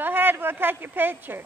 Go ahead, we'll take your picture.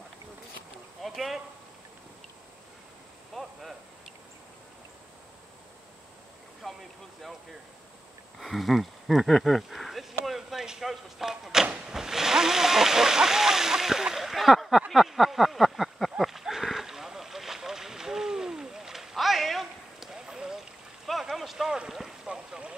I'll jump. Fuck that. Call me a pussy, I don't care. this is one of the things Coach was talking about. I am. Fuck, I'm a starter. I'm fucking something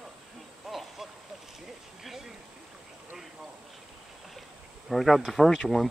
else. Oh, fuck, fucking bitch. I got the first one.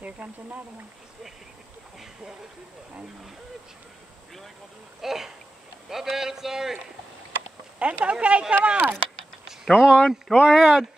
Here comes another one. Oh, my bad, I'm sorry. That's okay, come on. Go on, go ahead.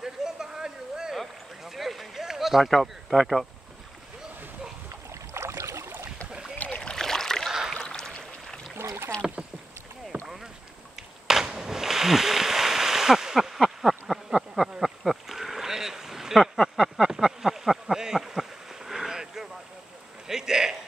They're going behind your leg. Are you serious? Yeah. Back up, back up. Here he comes. Hate that.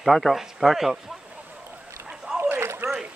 Back up, back up. That's always great.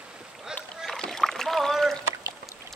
That's great. Come on, Hunter.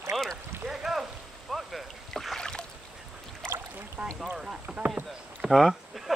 Hunter. Yeah, go. Fuck that. They're fighting like bugs. Huh?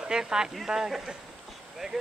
They're fighting bugs.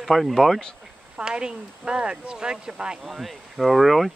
Fighting bugs? Fighting bugs. Bugs are biting them. Oh, really?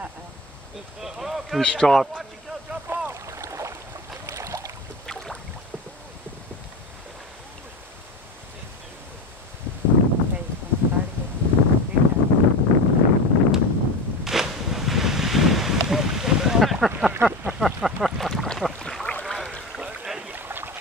Uh-oh. He stopped. Watch it go, jump off. Okay, he's gonna start again. Here he goes.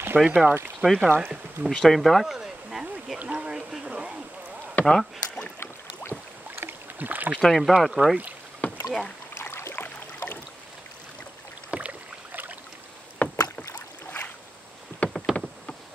Stay back, stay back. You staying back? No, we're getting over to the bank. Huh? You're staying back, right? Yeah.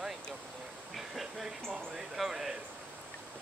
I ain't jumping there. Come on, man. Cover it.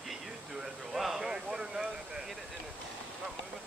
Get used to it after a while. Water nose, hit it and it's not moving.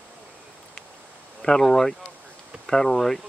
Pedal right, pedal right.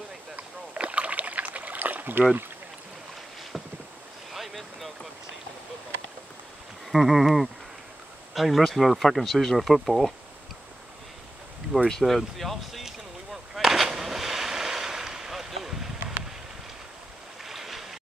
Ain't. Good. I ain't missing no fucking season of football. I ain't missed another fucking season of football. That's what he said.